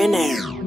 in.